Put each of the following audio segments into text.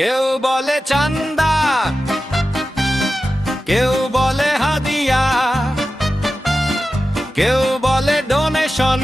কেউ বলে চান্দা, কেউ বলে হাদিয়া, কেউ বলে ডোনেশন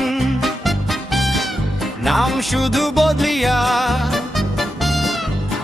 নাম শুধু বদলিয়া।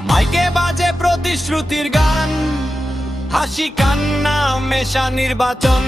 মাইকে বাজে প্রতিশ্রুতির গান, হাসি কান্না মেশা নির্বাচন।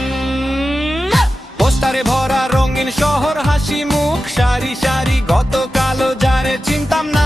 পোস্টারে ভরা রঙিন শহর, হাসি মুখ, সারি সারি, গতকালও যারে চিনতাম না।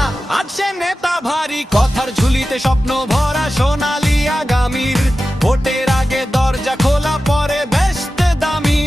সে নেতা ভারী, কথার ঝুলিতে স্বপ্ন ভরা সোনালি আগামীর। ভোটের আগে দরজা খোলা, পরে ব্যস্ত দামি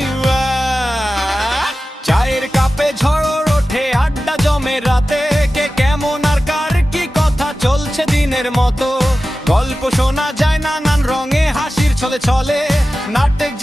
চায়ের কাপে ঝড় ওঠে, আড্ডা জমে রাতে। কে কেমন আর কার কি কথা চলছে দিনের মতো। গল্প শোনা যায় নানান রঙে, হাসির ছলে ছলে। নাটক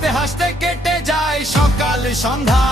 হাসতে হাসতে কেটে যায় সকাল, সন্ধ্যা।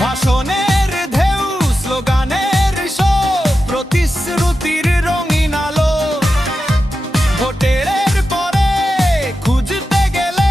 ভাষণের প্রতিশ্রুতির রঙিন আলো। ভোটের পরে খুঁজতে গেলে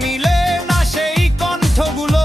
মিলে না সেই কণ্ঠগুলো।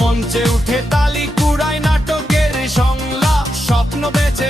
মঞ্চে উঠে তালি কুড়ায় সংলাপ স্বপ্ন বেচে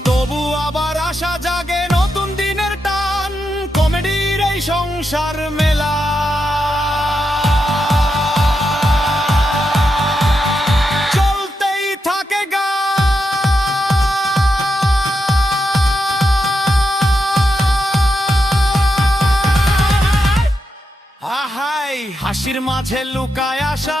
আহাই, হাসির মাঝে লুকায় আসা।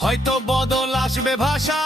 হয়তো বদল আসবে ভাষা।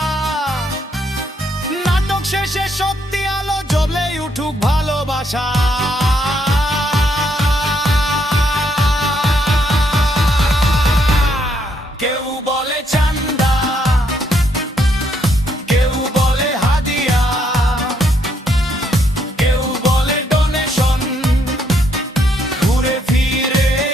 নাটক শেষে সত্যি আলো জ্বলে উঠুক ভালোবাসা।